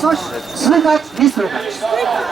Coś słychać, nie słychać.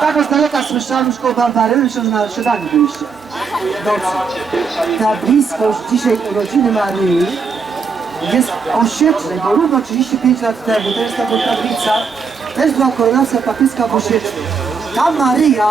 Tak z daleka słyszałem już koło Barbary, myślę, że na śniadaniu byliście. Dobrze. Ta bliskość dzisiaj urodziny Maryi jest osiecznej, bo równo 35 lat temu, to jest ta tablica, też była koronacja papieska w Osiecznej. Tam Maryja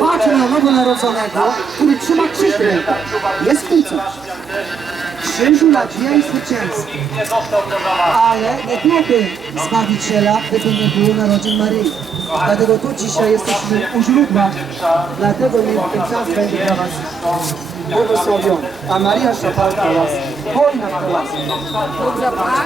patrzy na nowonarodzonego, który trzyma krzyż w ręku. Jest w tym coś. Krzyżu nadzieja i. Ale nie byłoby Zbawiciela, gdyby nie było narodzin Maryi. Dlatego tu dzisiaj jesteśmy u źródła. Dlatego niech ten czas będzie dla Was błogosławiony. A Maria Szafalka Was hojna na Was.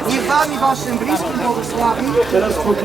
Niech Wami Waszym bliskim błogosławi. Teraz Bóg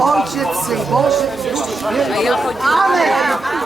Ojciec, Syn Boży Duch Święty. Amen.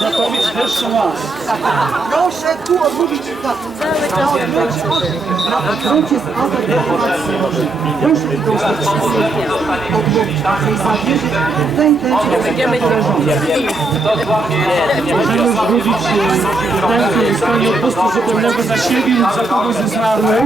Zapowiedź jeszcze raz. Proszę tu odmówić tak. Na odwrócie, na odwrócie z atak reformacji. Proszę tu odmówić. Tej intencji Możemy zwrócić rękę i stanie odpustu zupełnego za siebie lub za kogoś ze zmarłych.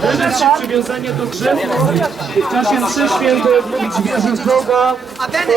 Wydać się przywiązanie do grzechu w czasie mszy świętej odmówić wierze w Boga,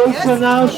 Ojcze nasz,